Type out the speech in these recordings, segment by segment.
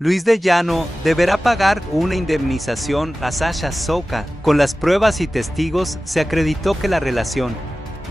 Luis de Llano deberá pagar una indemnización a Sasha Soka. Con las pruebas y testigos se acreditó que la relación,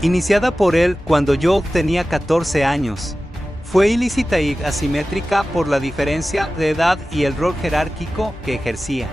iniciada por él cuando yo tenía 14 años, fue ilícita y asimétrica por la diferencia de edad y el rol jerárquico que ejercía.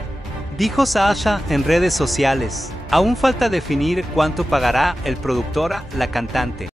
Dijo Sasha en redes sociales, aún falta definir cuánto pagará el productora la cantante.